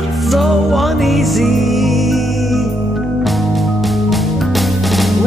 get so uneasy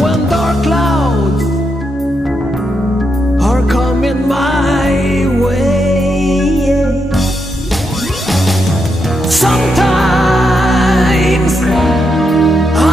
when dark clouds are coming my way. Sometimes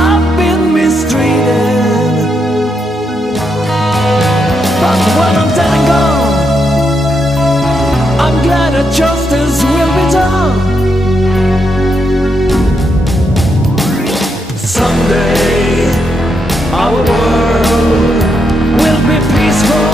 I've been mistreated, but when I'm dead and gone, I'm glad that justice our world will be peaceful.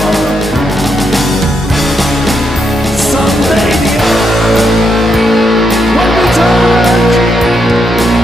Someday the earth will be dark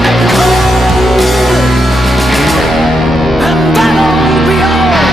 and cold, and that'll be all.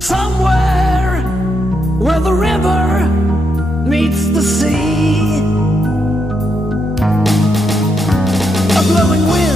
Somewhere where the river meets the sea. Blowing wind